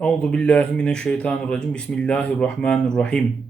Euzu billahi mineşşeytanirracim. Bismillahirrahmanirrahim.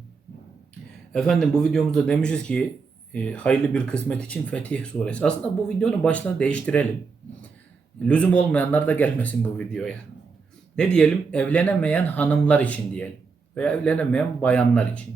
Efendim bu videomuzda demişiz ki e, hayırlı bir kısmet için Fetih suresi. Aslında bu videonun başlığını değiştirelim. Lüzum olmayanlar da gelmesin bu videoya. Ne diyelim? Evlenemeyen hanımlar için diyelim. Veya evlenemeyen bayanlar için.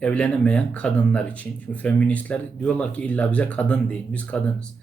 Evlenemeyen kadınlar için. Şimdi feministler diyorlar ki illa bize kadın deyin. Biz kadınız.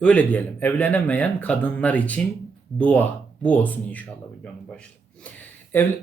Öyle diyelim. Evlenemeyen kadınlar için dua. Bu olsun inşallah videonun başlığı.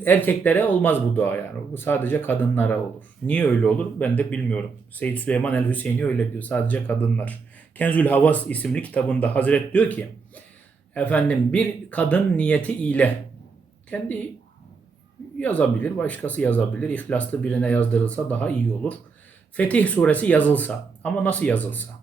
Erkeklere olmaz bu dua yani. Bu sadece kadınlara olur. Niye öyle olur ben de bilmiyorum. Seyyid Süleyman el Hüseyini öyle diyor. Sadece kadınlar. Kenzül Havas isimli kitabında Hazret diyor ki efendim bir kadın niyeti ile kendi yazabilir, başkası yazabilir. İhlaslı birine yazdırılsa daha iyi olur. Fetih suresi yazılsa ama nasıl yazılsa?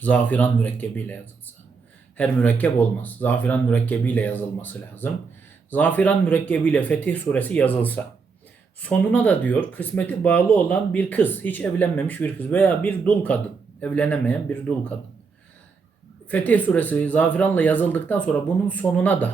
Zafiran mürekkebiyle yazılsa. Her mürekkep olmaz. Zafiran mürekkebiyle yazılması lazım. Zafiran mürekkebiyle Fetih suresi yazılsa. Sonuna da diyor kısmeti bağlı olan bir kız, hiç evlenmemiş bir kız veya bir dul kadın, evlenemeyen bir dul kadın. Fetih suresi zafiranla yazıldıktan sonra bunun sonuna da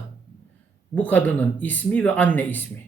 bu kadının ismi ve anne ismi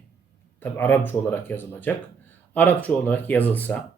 tabi Arapça olarak yazılacak. Arapça olarak yazılsa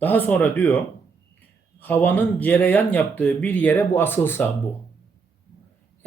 daha sonra diyor havanın cereyan yaptığı bir yere bu asılsa bu.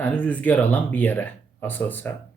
Yani rüzgar alan bir yere asılsa.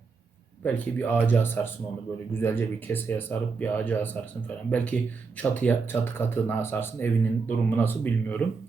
Belki bir ağaca asarsın onu böyle güzelce bir keseye sarıp bir ağaca asarsın falan. Belki çatıya, çatı katına asarsın. Evinin durumu nasıl bilmiyorum.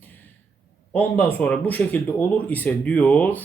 Ondan sonra bu şekilde olur ise diyor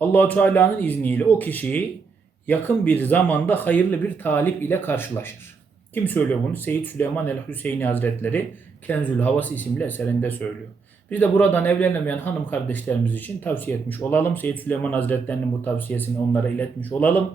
Allahu Teala'nın izniyle o kişi yakın bir zamanda hayırlı bir talip ile karşılaşır. Kim söylüyor bunu? Seyyid Süleyman el Hüseyini Hazretleri Kenzül Havas isimli eserinde söylüyor. Biz de buradan evlenemeyen hanım kardeşlerimiz için tavsiye etmiş olalım. Seyyid Süleyman Hazretlerinin bu tavsiyesini onlara iletmiş olalım.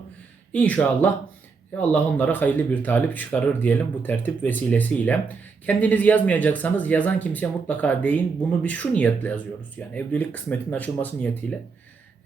İnşallah Allah onlara hayırlı bir talip çıkarır diyelim bu tertip vesilesiyle. Kendiniz yazmayacaksanız yazan kimseye mutlaka deyin. Bunu biz şu niyetle yazıyoruz. Yani evlilik kısmetinin açılması niyetiyle.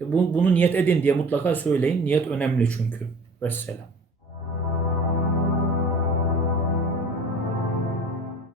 E, bu- Bunu niyet edin diye mutlaka söyleyin. Niyet önemli çünkü. Vesselam.